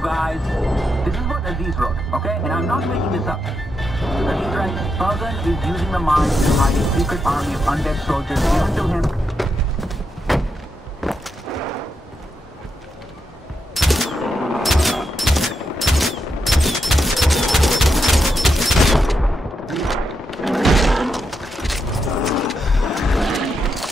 guys. This is what Aziz wrote, okay? And I'm not making this up. Aziz writes, Pagan is using the mind to hide a secret army of undead soldiers given to him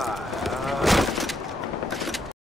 five.